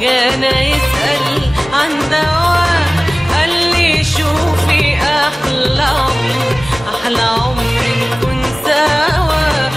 جانا يسأل عن دواء قال لي شوفي أحلى عمر أحلى عمر نكون سوا.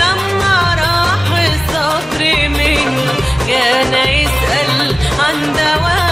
لما راح صدري منه جانا يسأل عن دواء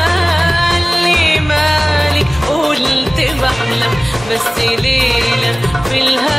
قال لي مالك قلت بحلم بس ليلة في الهوى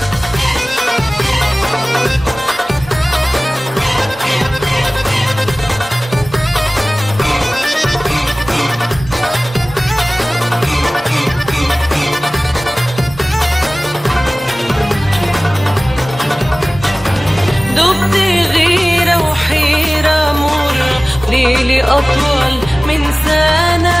ليلي أطول من سنة.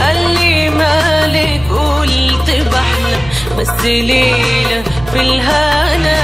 قال لي مالك قلت بحلم بس ليلة في الهنا.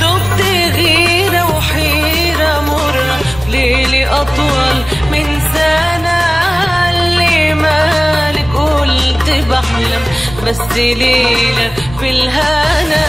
دبت غيرة وحيرة مرة ليلي أطول من سنة. قال لي مالك قلت بحلم بس ليلة في الهنا.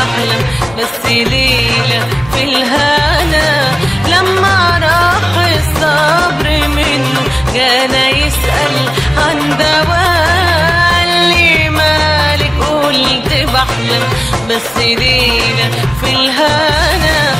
بحلم بس ليلة في الهنا. لما راح الصبر منه كان يسأل عن دواء قال لي مالك قلت بحلم بس ليلة في الهنا.